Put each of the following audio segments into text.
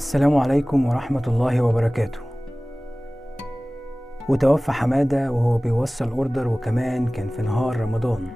السلام عليكم ورحمة الله وبركاته. وتوفى حمادة وهو بيوصل أوردر وكمان كان في نهار رمضان.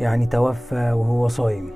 يعني توفى وهو صايم.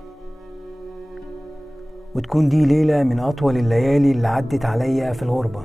وتكون دي ليلة من أطول الليالي اللي عدت عليا في الغربة.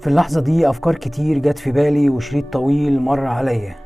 في اللحظة دي أفكار كتير جت في بالي وشريط طويل مر عليا.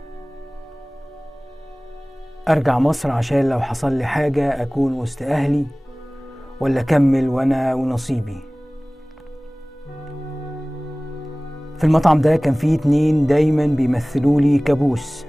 أرجع مصر عشان لو حصل لي حاجة أكون وسط أهلي ولا أكمل وأنا ونصيبي. في المطعم ده كان فيه اتنين دايما بيمثلوا لي كابوس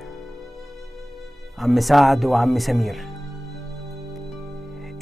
عم سعد وعم سمير.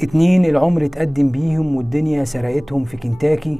اتنين العمر اتقدم بيهم والدنيا سرقتهم في كنتاكي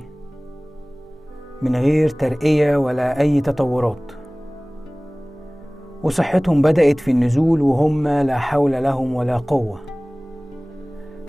من غير ترقية ولا أي تطورات. وصحتهم بدأت في النزول وهم لا حول لهم ولا قوة.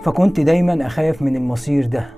فكنت دايما أخاف من المصير ده.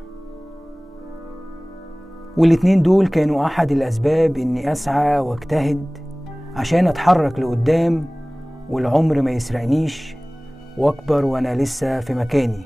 والاتنين دول كانوا أحد الأسباب إني أسعى وأجتهد عشان أتحرك لقدام والعمر ما يسرقنيش وأكبر وأنا لسه في مكاني.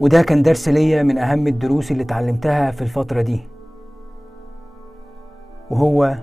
وده كان درس ليا من أهم الدروس اللي اتعلمتها في الفترة دي. وهو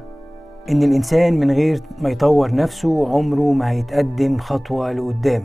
إن الإنسان من غير ما يطور نفسه عمره ما هيتقدم خطوة لقدام.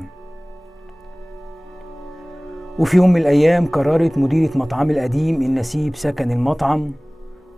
وفي يوم من الأيام قررت مديرة مطعمي القديم إن أسيب سكن المطعم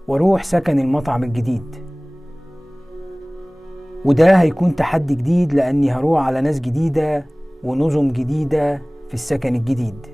وأروح سكن المطعم الجديد. وده هيكون تحدي جديد لأني هروح على ناس جديدة ونظم جديدة في السكن الجديد.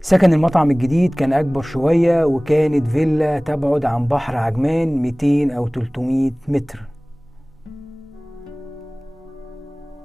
سكن المطعم الجديد كان أكبر شوية وكانت فيلا تبعد عن بحر عجمان 200 أو 300 متر.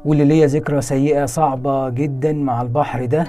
واللي ليا ذكرى سيئة صعبة جدا مع البحر ده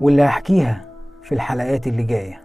واللي هحكيها في الحلقات اللي جاية.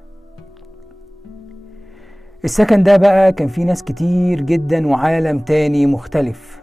السكن ده بقى كان فيه ناس كتير جدا وعالم تاني مختلف.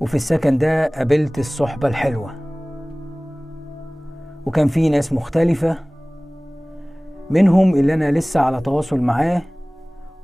وفي السكن ده قابلت الصحبة الحلوة. وكان فيه ناس مختلفة منهم اللي أنا لسه على تواصل معاه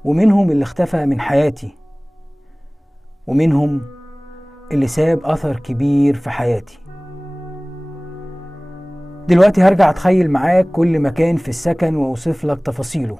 ومنهم اللي اختفى من حياتي ومنهم اللي ساب أثر كبير في حياتي. دلوقتي هرجع أتخيل معاك كل مكان في السكن وأوصف لك تفاصيله.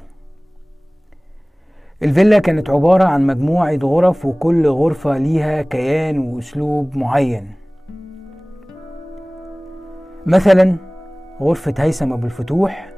الفيلا كانت عبارة عن مجموعة غرف وكل غرفة ليها كيان وأسلوب معين. مثلا غرفة هيثم أبو الفتوح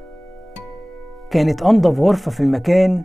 كانت أنظف غرفة في المكان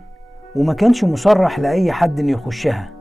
وما كانش مصرح لأي حد إنه يخشها.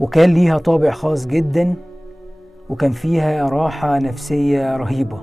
وكان ليها طابع خاص جدا وكان فيها راحة نفسية رهيبة.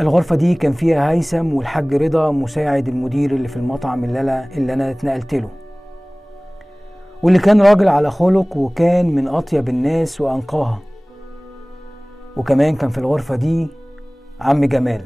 الغرفة دي كان فيها هيثم والحاج رضا مساعد المدير اللي في المطعم اللي أنا, اللي أنا اتنقلت له. واللي كان راجل على خلق وكان من أطيب الناس وأنقاها. وكمان كان في الغرفة دي عم جمال.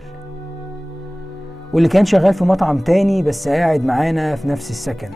واللي كان شغال في مطعم تاني بس قاعد معانا في نفس السكن.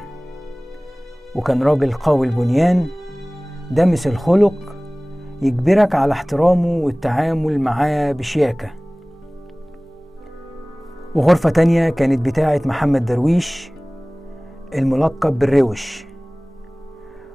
وكان راجل قوي البنيان دمس الخلق يجبرك على احترامه والتعامل معاه بشياكة. وغرفة تانية كانت بتاعة محمد درويش الملقب بالروش.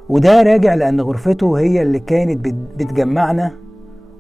وده راجع لأن غرفته هي اللي كانت بتجمعنا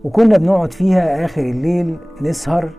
وكنا بنقعد فيها آخر الليل نسهر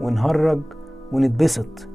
ونهرج ونتبسط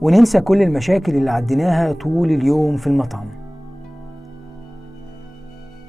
وننسى كل المشاكل اللي عديناها طول اليوم في المطعم.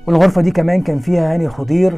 والغرفة دي كمان كان فيها هاني خضير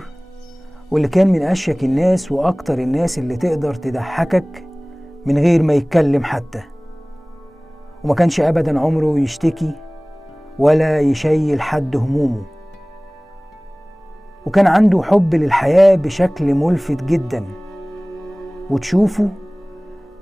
واللي كان من أشيك الناس وأكتر الناس اللي تقدر تضحكك من غير ما يتكلم حتى. وما كانش أبدا عمره يشتكي ولا يشيل حد همومه. وكان عنده حب للحياة بشكل ملفت جدا. وتشوفه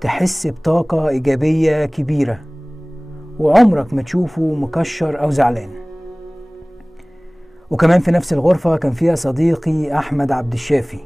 تحس بطاقة إيجابية كبيرة. وعمرك ما تشوفه مكشر أو زعلان. وكمان في نفس الغرفة كان فيها صديقي أحمد عبد الشافي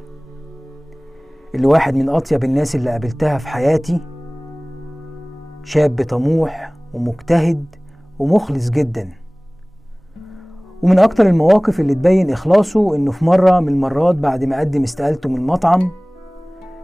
اللي واحد من أطيب الناس اللي قابلتها في حياتي شاب طموح ومجتهد ومخلص جدا. ومن أكتر المواقف اللي تبين إخلاصه إنه في مرة من المرات بعد ما قدم استقالته من المطعم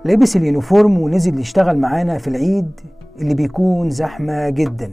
لبس اليونيفورم ونزل يشتغل معانا في العيد اللي بيكون زحمة جدا.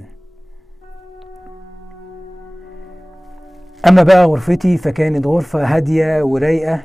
أما بقى غرفتي فكانت غرفة هادية ورايقة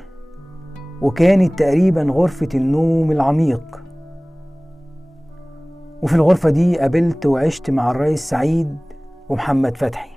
وكانت تقريبا غرفة النوم العميق. وفي الغرفة دي قابلت وعشت مع الرئيس سعيد ومحمد فتحي.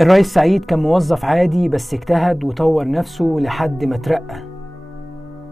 الرئيس سعيد كان موظف عادي بس اجتهد وطور نفسه لحد ما ترقى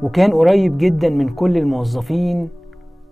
وكان قريب جدا من كل الموظفين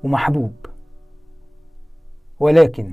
ومحبوب. ولكن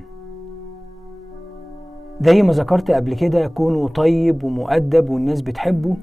زي ما ذكرت قبل كده كونه طيب ومؤدب والناس بتحبه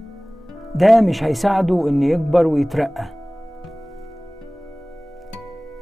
ده مش هيساعده انه يكبر ويترقى.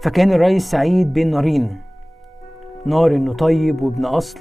فكان الرئيس سعيد بين نارين نار إنه طيب وابن أصل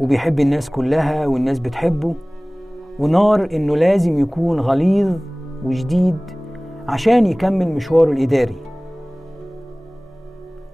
وبيحب الناس كلها والناس بتحبه ونار إنه لازم يكون غليظ وشديد عشان يكمل مشواره الإداري.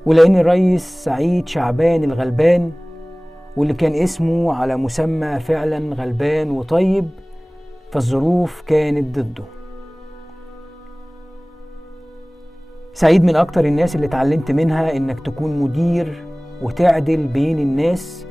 ولأن الرئيس سعيد شعبان الغلبان واللي كان اسمه على مسمى فعلا غلبان وطيب فالظروف كانت ضده. سعيد من أكتر الناس اللي اتعلمت منها إنك تكون مدير وتعدل بين الناس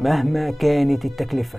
مهما كانت التكلفة.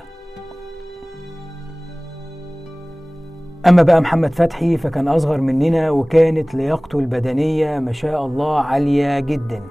أما بقى محمد فتحي فكان أصغر مننا وكانت لياقته البدنية ما شاء الله عالية جدا.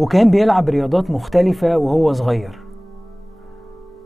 وكان بيلعب رياضات مختلفة وهو صغير.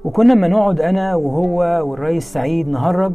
وكنا ما نقعد أنا وهو والريس سعيد نهرج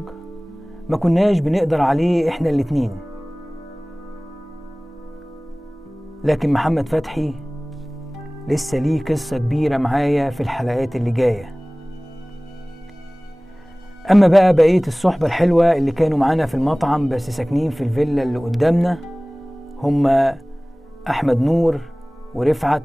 ما كناش بنقدر عليه إحنا الاتنين. لكن محمد فتحي لسه ليه قصة كبيرة معايا في الحلقات اللي جاية. أما بقى بقية الصحبة الحلوة اللي كانوا معانا في المطعم بس ساكنين في الفيلا اللي قدامنا هما أحمد نور ورفعت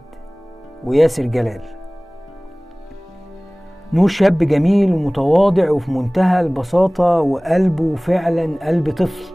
وياسر جلال. نور شاب جميل ومتواضع وفي منتهى البساطة وقلبه فعلا قلب طفل.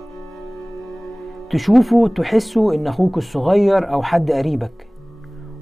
تشوفه تحسه إن أخوك الصغير أو حد قريبك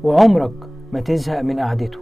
وعمرك ما تزهق من قعدته.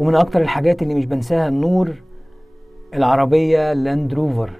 ومن أكتر الحاجات اللي مش بنساها النور العربية لاند روفر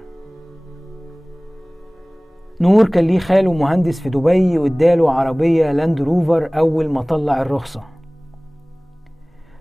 نور كان ليه خاله مهندس في دبي واداله عربية لاند روفر أول ما طلع الرخصة.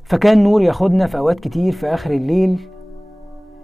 فكان نور ياخدنا في أوقات كتير في آخر الليل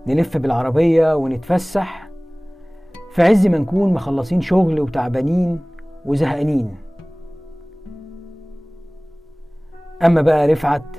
نلف بالعربية ونتفسح. في عز ما نكون مخلصين شغل وتعبانين وزهقانين. أما بقى رفعت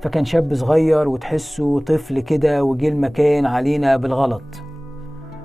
فكان شاب صغير وتحسه طفل كده وجه المكان علينا بالغلط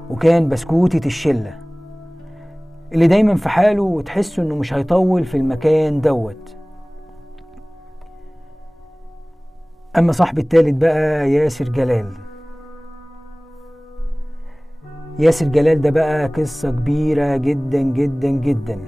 وكان بسكوتة الشلة. اللي دايما في حاله وتحسه إنه مش هيطول في المكان دوت. أما صاحبي التالت بقى ياسر جلال. ياسر جلال ده بقى قصة كبيرة جدا جدا جدا.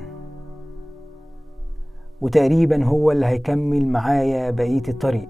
وتقريبا هو اللي هيكمل معايا بقية الطريق.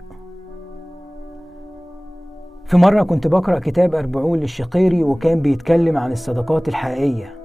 في مرة كنت بقرأ كتاب أربعون للشقيري وكان بيتكلم عن الصداقات الحقيقية.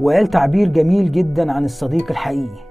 وقال تعبير جميل جدا عن الصديق الحقيقي.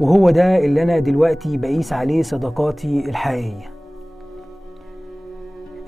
وهو ده اللي أنا دلوقتي بقيس عليه صداقاتي الحقيقية.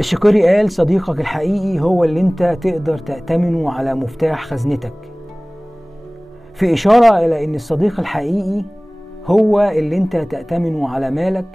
الشقيري قال صديقك الحقيقي هو اللي أنت تقدر تأتمنه على مفتاح خزنتك. في إشارة إلى أن الصديق الحقيقي هو اللي أنت تأتمنه على مالك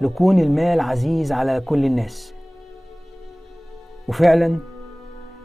لكون المال عزيز على كل الناس. وفعلا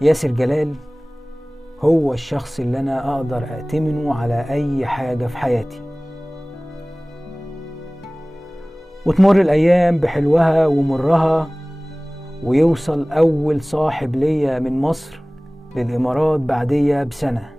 ياسر جلال هو الشخص اللي أنا أقدر ائتمنه على أي حاجة في حياتي. وتمر الأيام بحلوها ومرها ويوصل أول صاحب ليا من مصر للإمارات بعدية بسنة.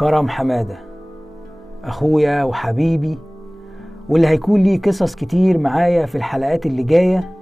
كرم حمادة أخويا وحبيبي واللي هيكون ليه قصص كتير معايا في الحلقات اللي جاية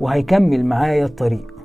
وهيكمل معايا الطريق.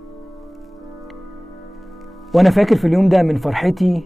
وأنا فاكر في اليوم ده من فرحتي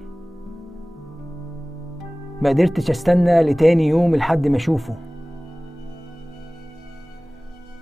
ما قدرتش أستنى لتاني يوم لحد ما أشوفه.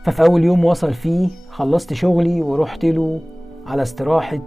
ففي أول يوم وصل فيه خلصت شغلي ورحت له على استراحة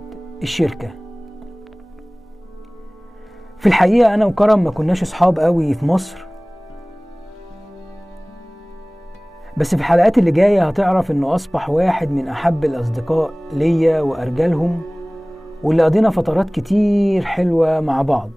الشركة. في الحقيقة أنا وكرم ما كناش أصحاب قوي في مصر. بس في الحلقات اللي جاية هتعرف إنه أصبح واحد من أحب الأصدقاء ليا وأرجلهم واللي قضينا فترات كتير حلوة مع بعض.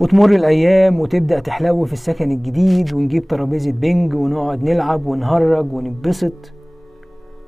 وتمر الأيام وتبدأ تحلو في السكن الجديد ونجيب ترابيزة بنج ونقعد نلعب ونهرج وننبسط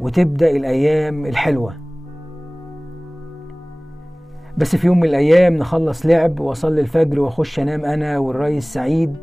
وتبدأ الأيام الحلوة. بس في يوم من الأيام نخلص لعب وأصلي الفجر وأخش أنام أنا والريس سعيد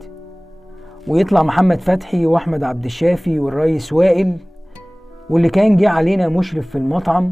ويطلع محمد فتحي وأحمد عبد الشافي والريس وائل واللي كان جه علينا مشرف في المطعم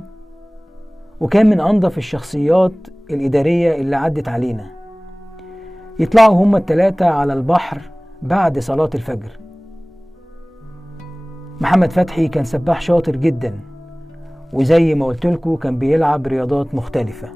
وكان من أنظف الشخصيات الإدارية اللي عدت علينا. يطلعوا هما التلاتة على البحر بعد صلاة الفجر. محمد فتحي كان سباح شاطر جدا وزي ما قلت لكم كان بيلعب رياضات مختلفة.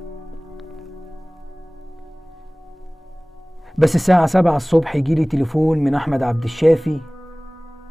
بس الساعة سبعة الصبح يجيلي تليفون من أحمد عبد الشافي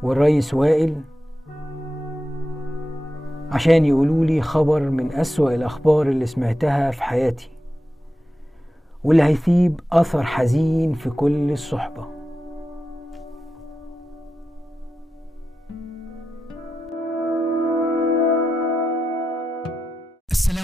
والريس وائل عشان يقولوا لي خبر من أسوأ الأخبار اللي سمعتها في حياتي واللي هيسيب أثر حزين في كل الصحبة.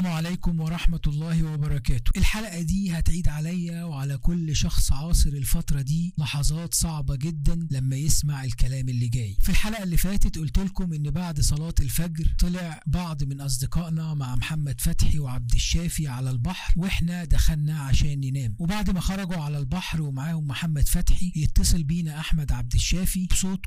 السلام عليكم ورحمة الله وبركاته. الحلقة دي هتعيد عليا وعلى كل شخص عاصر الفترة دي لحظات صعبة جدا لما يسمع الكلام اللي جاي. في الحلقة اللي فاتت قلت لكم إن بعد صلاة الفجر طلع بعض من أصدقائنا مع محمد فتحي وعبد الشافي على البحر وإحنا دخلنا عشان ننام. وبعد ما خرجوا على البحر ومعاهم محمد فتحي يتصل بينا أحمد عبد الشافي بصوت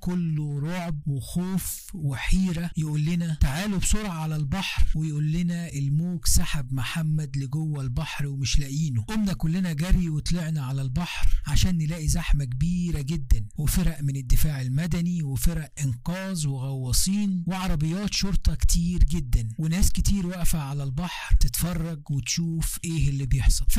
كله رعب وخوف وحيرة يقول لنا تعالوا بسرعة على البحر ويقول لنا الموج سحب محمد لجوه البحر ومش لاقيينه. قمنا كلنا جري وطلعنا على البحر عشان نلاقي زحمة كبيرة جدا وفرق من الدفاع المدني وفرق إنقاذ وغواصين وعربيات شرطة كتير جدا وناس كتير واقفة على البحر تتفرج وتشوف إيه اللي بيحصل. في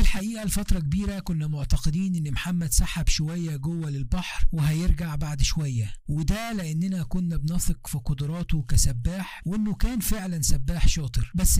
الحقيقة لفترة كبيرة كنا معتقدين إن محمد سحب شوية جوه للبحر وهيرجع بعد شوية وده لأننا كنا بنثق في قدراته كسباح وإنه كان فعلا سباح شاطر. بس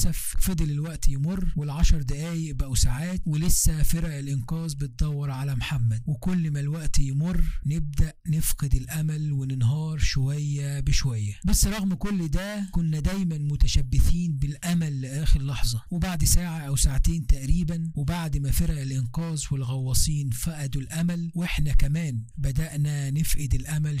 فضل الوقت يمر والعشر دقايق بقوا ساعات ولسه فرق الإنقاذ بتدور على محمد. وكل ما الوقت يمر نبدأ نفقد الأمل وننهار شوية بشوية. بس رغم كل ده كنا دايما متشبثين بالأمل لآخر لحظة. وبعد ساعة أو ساعتين تقريبا وبعد ما فرق الإنقاذ والغواصين فقدوا الأمل وإحنا كمان بدأنا نفقد الأمل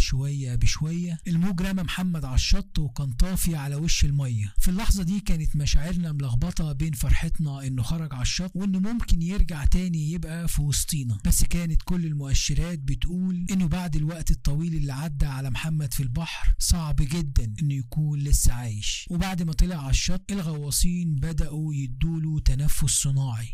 شوية بشوية. الموج رمى محمد على الشط وكان طافي على وش المية. في اللحظة دي كانت مشاعرنا ملخبطة بين فرحتنا إنه خرج على الشط وإنه ممكن يرجع تاني يبقى في وسطينا. بس كانت كل المؤشرات بتقول إنه بعد الوقت الطويل اللي عدى على محمد في البحر صعب جدا إنه يكون لسه عايش. وبعد ما طلع على الشط الغواصين بدأوا يدوله تنفس صناعي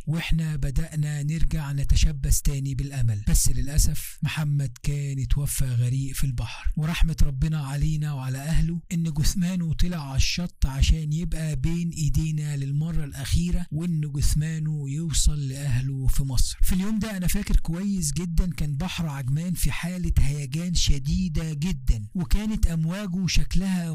وإحنا بدأنا نرجع نتشبث تاني بالأمل. بس للأسف محمد كان اتوفى غريق في البحر. ورحمة ربنا علينا وعلى أهله إن جثمانه طلع على الشط عشان يبقى بين إيدينا للمرة الأخيرة وإن جثمانه يوصل لأهله في مصر. في اليوم ده أنا فاكر كويس جدا كان بحر عجمان في حالة هيجان شديدة جدا وكانت أمواجه شكلها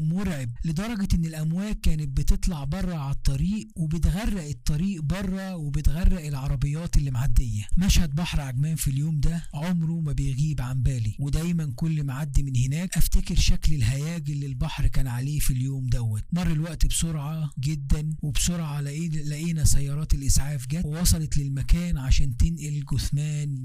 مرعب لدرجة إن الأمواج كانت بتطلع بره على الطريق وبتغرق الطريق بره وبتغرق العربيات اللي معدية. مشهد بحر عجمان في اليوم ده عمره ما بيغيب عن بالي ودايما كل ما أعدي من هناك أفتكر شكل الهياج اللي البحر كان عليه في اليوم دوت. مر الوقت بسرعة جدا وبسرعة لقينا سيارات الإسعاف جت ووصلت للمكان عشان تنقل جثمان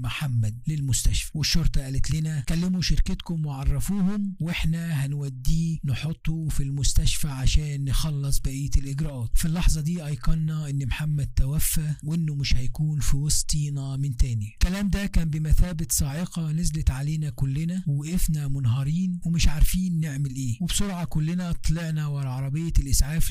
محمد للمستشفى. والشرطة قالت لنا كلموا شركتكم وعرفوهم وإحنا هنوديه نحطه في المستشفى عشان نخلص بقية الإجراءات. في اللحظة دي أيقنا إن محمد توفى وإنه مش هيكون في وسطينا من تاني. الكلام ده كان بمثابة صاعقة نزلت علينا كلنا ووقفنا منهارين ومش عارفين نعمل إيه. وبسرعة كلنا طلعنا ورا عربية الإسعاف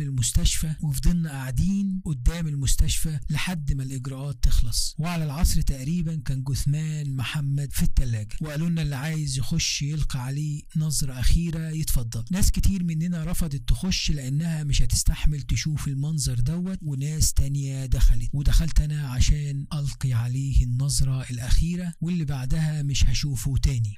للمستشفى وفضلنا قاعدين قدام المستشفى لحد ما الإجراءات تخلص. وعلى العصر تقريبا كان جثمان محمد في التلاجة. وقالوا لنا اللي عايز يخش يلقى عليه نظرة أخيرة يتفضل. ناس كتير مننا رفضت تخش لأنها مش هتستحمل تشوف المنظر دوت وناس تانية دخلت. ودخلت أنا عشان ألقي عليه النظرة الأخيرة واللي بعدها مش هشوفه تاني.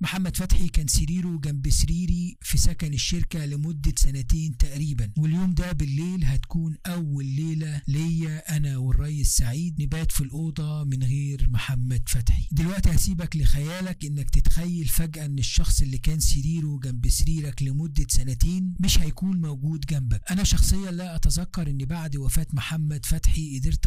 محمد فتحي كان سريره جنب سريري في سكن الشركة لمدة سنتين تقريبا. واليوم ده بالليل هتكون أول والليلة ليا أنا والريس سعيد. نبات في الأوضة من غير محمد فتحي. دلوقتي هسيبك لخيالك إنك تتخيل فجأة إن الشخص اللي كان سريره جنب سريرك لمدة سنتين مش هيكون موجود جنبك. أنا شخصيا لا أتذكر إن بعد وفاة محمد فتحي قدرت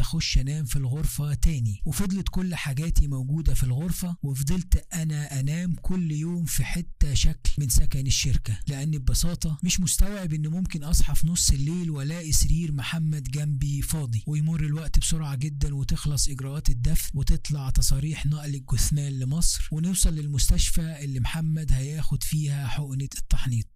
أخش أنام في الغرفة تاني. وفضلت كل حاجاتي موجودة في الغرفة وفضلت أنا أنام كل يوم في حتة شكل من سكن الشركة. لأني ببساطة مش مستوعب إن ممكن أصحى في نص الليل وألاقي سرير محمد جنبي فاضي ويمر الوقت بسرعة جدا وتخلص إجراءات الدفن وتطلع تصاريح نقل الجثمان لمصر ونوصل للمستشفى اللي محمد هياخد فيها حقنة التحنيط.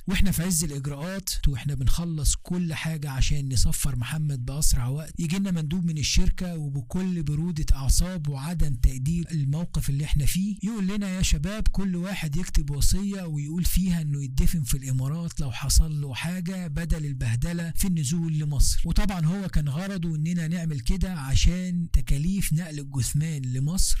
وإحنا في عز الإجراءات وإحنا بنخلص كل حاجة عشان نصفر محمد بأسرع وقت. يجي لنا مندوب من الشركة وبكل برودة أعصاب وعدم تقدير الموقف اللي إحنا فيه يقول لنا يا شباب كل واحد يكتب وصية ويقول فيها إنه يدفن في الإمارات لو حصل له حاجة بدل البهدلة في النزول لمصر. وطبعا هو كان غرضه إننا نعمل كده عشان تكاليف نقل الجثمان لمصر.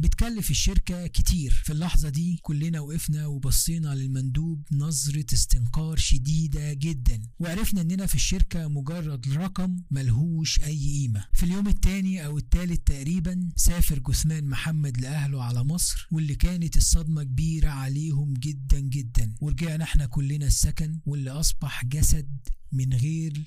بتكلف الشركة كتير. في اللحظة دي كلنا وقفنا وبصينا للمندوب نظرة استنكار شديدة جدا وعرفنا إننا في الشركة مجرد رقم ملهوش أي قيمة. في اليوم التاني أو التالت تقريبا سافر جثمان محمد لأهله على مصر واللي كانت الصدمة كبيرة عليهم جدا جدا. ورجعنا إحنا كلنا السكن واللي أصبح جسد من غير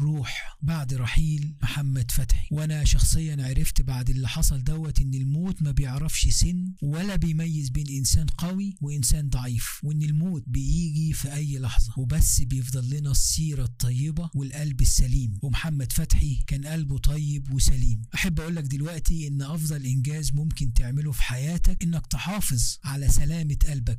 روح بعد رحيل محمد فتحي. وأنا شخصيا عرفت بعد اللي حصل دوت إن الموت ما بيعرفش سن ولا بيميز بين إنسان قوي وإنسان ضعيف وإن الموت بيجي في أي لحظة وبس بيفضل لنا السيرة الطيبة والقلب السليم. ومحمد فتحي كان قلبه طيب وسليم. أحب أقولك دلوقتي إن أفضل إنجاز ممكن تعمله في حياتك إنك تحافظ على سلامة قلبك.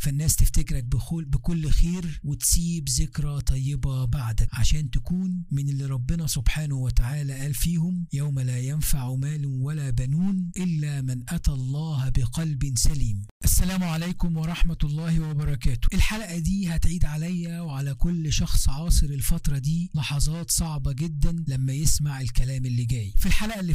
فالناس تفتكرك بكل خير وتسيب ذكرى طيبة بعدك عشان تكون تكون من اللي ربنا سبحانه وتعالى قال فيهم يوم لا ينفع مال ولا بنون إلا من أتى الله بقلب سليم. السلام عليكم ورحمة الله وبركاته. الحلقة دي هتعيد عليا وعلى كل شخص عاصر الفترة دي لحظات صعبة جدا لما يسمع الكلام اللي جاي. في الحلقة اللي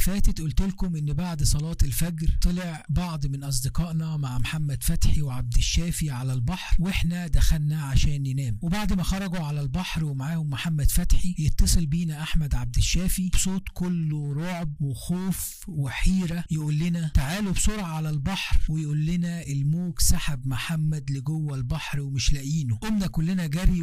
فاتت قلت لكم إن بعد صلاة الفجر طلع بعض من أصدقائنا مع محمد فتحي وعبد الشافي على البحر وإحنا دخلنا عشان ننام. وبعد ما خرجوا على البحر ومعاهم محمد فتحي يتصل بينا أحمد عبد الشافي بصوت كله رعب وخوف وحيرة يقول لنا تعالوا بسرعة على البحر ويقول لنا الموج سحب محمد لجوه البحر ومش لاقيينه. قمنا كلنا جري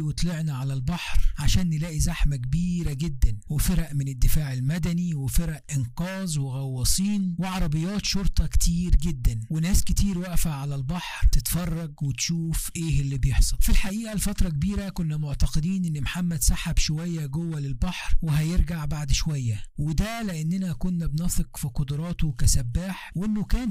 وطلعنا على البحر عشان نلاقي زحمة كبيرة جدا وفرق من الدفاع المدني وفرق إنقاذ وغواصين وعربيات شرطة كتير جدا وناس كتير واقفة على البحر تتفرج وتشوف إيه اللي بيحصل. في الحقيقة لفترة كبيرة كنا معتقدين إن محمد سحب شوية جوه للبحر وهيرجع بعد شوية. وده لأننا كنا بنثق في قدراته كسباح وإنه كان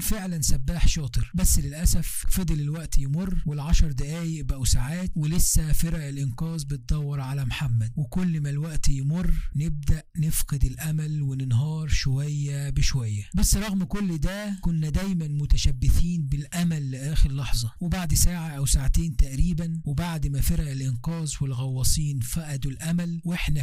فعلا سباح شاطر. بس للأسف فضل الوقت يمر والعشر دقايق بقوا ساعات ولسه فرق الإنقاذ بتدور على محمد. وكل ما الوقت يمر نبدأ نفقد الأمل وننهار شوية بشوية. بس رغم كل ده كنا دايما متشبثين بالأمل لآخر لحظة. وبعد ساعة أو ساعتين تقريبا وبعد ما فرق الإنقاذ والغواصين فقدوا الأمل وإحنا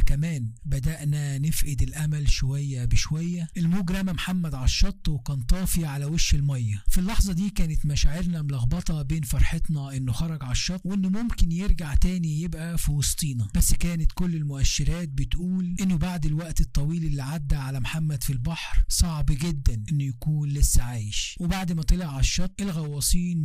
كمان بدأنا نفقد الأمل شوية بشوية. الموج رمى محمد على الشط وكان طافي على وش المية. في اللحظة دي كانت مشاعرنا ملخبطة بين فرحتنا إنه خرج على الشط وإنه ممكن يرجع تاني يبقى في وسطينا. بس كانت كل المؤشرات بتقول إنه بعد الوقت الطويل اللي عدى على محمد في البحر صعب جدا إنه يكون لسه عايش. وبعد ما طلع على الشط الغواصين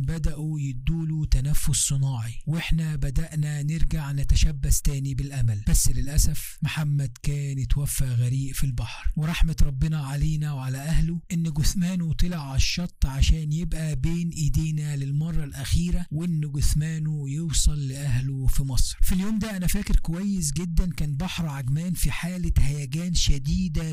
بدأوا يدوله تنفس صناعي. وإحنا بدأنا نرجع نتشبث تاني بالأمل. بس للأسف محمد كان اتوفى غريق في البحر ورحمة ربنا علينا وعلى أهله إن جثمانه طلع على الشط عشان يبقى بين إيدينا للمرة الأخيرة وإن جثمانه يوصل لأهله في مصر. في اليوم ده أنا فاكر كويس جدا كان بحر عجمان في حالة هيجان شديدة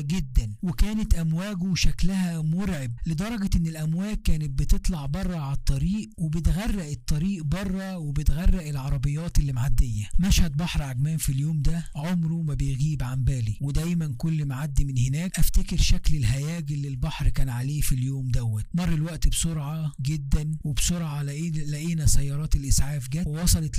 جدا وكانت أمواجه شكلها مرعب لدرجة إن الأمواج كانت بتطلع بره على الطريق وبتغرق الطريق بره وبتغرق العربيات اللي معدية. مشهد بحر عجمان في اليوم ده عمره ما بيغيب عن بالي ودايما كل ما أعدي من هناك أفتكر شكل الهياج اللي البحر كان عليه في اليوم دوت. مر الوقت بسرعة جدا وبسرعة لقينا سيارات الإسعاف جت ووصلت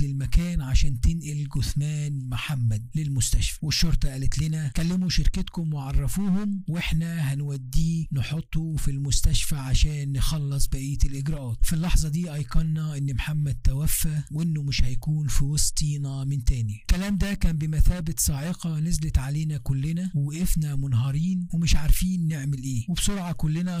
للمكان عشان تنقل جثمان محمد للمستشفى. والشرطة قالت لنا كلموا شركتكم وعرفوهم وإحنا هنوديه نحطه في المستشفى عشان نخلص بقية الإجراءات. في اللحظة دي أيقنا إن محمد توفى وإنه مش هيكون في وسطينا من تاني. الكلام ده كان بمثابة صاعقة نزلت علينا كلنا ووقفنا منهارين ومش عارفين نعمل إيه. وبسرعة كلنا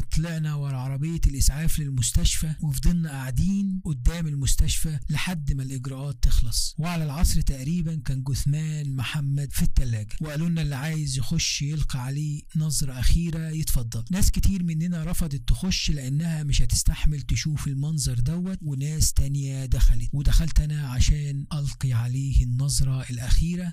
طلعنا ورا عربية الإسعاف للمستشفى وفضلنا قاعدين قدام المستشفى لحد ما الإجراءات تخلص. وعلى العصر تقريبا كان جثمان محمد في التلاجة وقالوا لنا اللي عايز يخش يلقى عليه نظرة أخيرة يتفضل. ناس كتير مننا رفضت تخش لأنها مش هتستحمل تشوف المنظر دوت وناس تانية دخلت. ودخلت أنا عشان ألقي عليه النظرة الأخيرة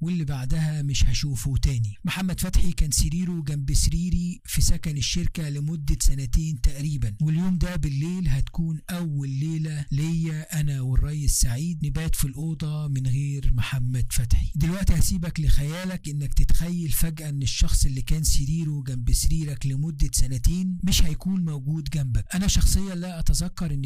واللي بعدها مش هشوفه تاني. محمد فتحي كان سريره جنب سريري في سكن الشركة لمدة سنتين تقريبا. واليوم ده بالليل هتكون أول ليلة ليا أنا والريس سعيد. نبات في الأوضة من غير محمد فتحي. دلوقتي هسيبك لخيالك إنك تتخيل فجأة إن الشخص اللي كان سريره جنب سريرك لمدة سنتين مش هيكون موجود جنبك. أنا شخصيا لا أتذكر إن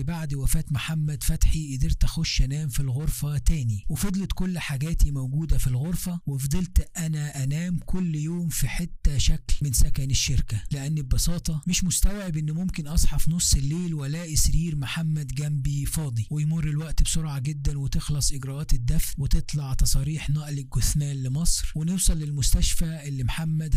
بعد وفاة محمد فتحي قدرت أخش أنام في الغرفة تاني. وفضلت كل حاجاتي موجودة في الغرفة وفضلت أنا أنام كل يوم في حتة شكل من سكن الشركة لأني ببساطة مش مستوعب إن ممكن أصحى في نص الليل وألاقي سرير محمد جنبي فاضي ويمر الوقت بسرعة جدا وتخلص إجراءات الدفن وتطلع تصاريح نقل الجثمان لمصر ونوصل للمستشفى اللي محمد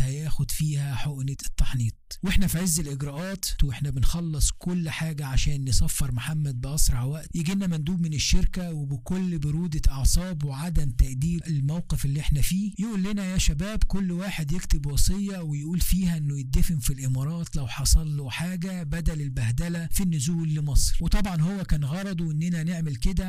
هياخد فيها حقنة التحنيط. وإحنا في عز الإجراءات وإحنا بنخلص كل حاجة عشان نصفر محمد بأسرع وقت يجينا مندوب من الشركة وبكل برودة أعصاب وعدم تقدير الموقف اللي إحنا فيه يقول لنا يا شباب كل واحد يكتب وصية ويقول فيها إنه يدفن في الإمارات لو حصل له حاجة بدل البهدلة في النزول لمصر. وطبعا هو كان غرضه إننا نعمل كده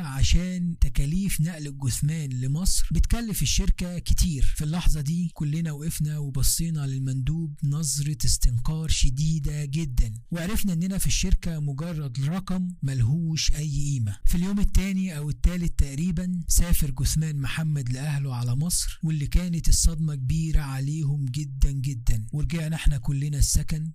عشان تكاليف نقل الجثمان لمصر. بتكلف الشركة كتير. في اللحظة دي كلنا وقفنا وبصينا للمندوب نظرة استنكار شديدة جدا. وعرفنا إننا في الشركة مجرد رقم ملهوش أي قيمة. في اليوم التاني أو التالت تقريبا سافر جثمان محمد لأهله على مصر واللي كانت الصدمة كبيرة عليهم جدا جدا. ورجعنا إحنا كلنا السكن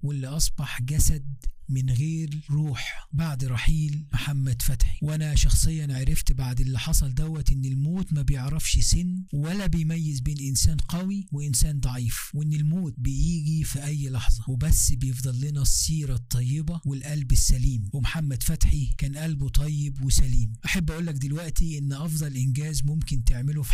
واللي أصبح جسد من غير روح بعد رحيل محمد فتحي. وأنا شخصيا عرفت بعد اللي حصل دوت إن الموت ما بيعرفش سن ولا بيميز بين إنسان قوي وإنسان ضعيف وإن الموت بيجي في أي لحظة. وبس بيفضل لنا السيرة الطيبة والقلب السليم. ومحمد فتحي كان قلبه طيب وسليم. أحب اقولك دلوقتي إن أفضل إنجاز ممكن تعمله في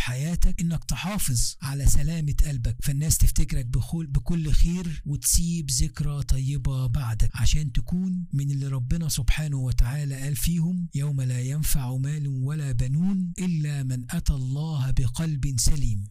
حياتك إنك تحافظ على سلامة قلبك. فالناس تفتكرك بكل خير وتسيب ذكرى طيبة بعدك عشان تكون من اللي ربنا سبحانه وتعالى قال فيهم يوم لا ينفع مال ولا بنون إلا من أتى الله بقلب سليم.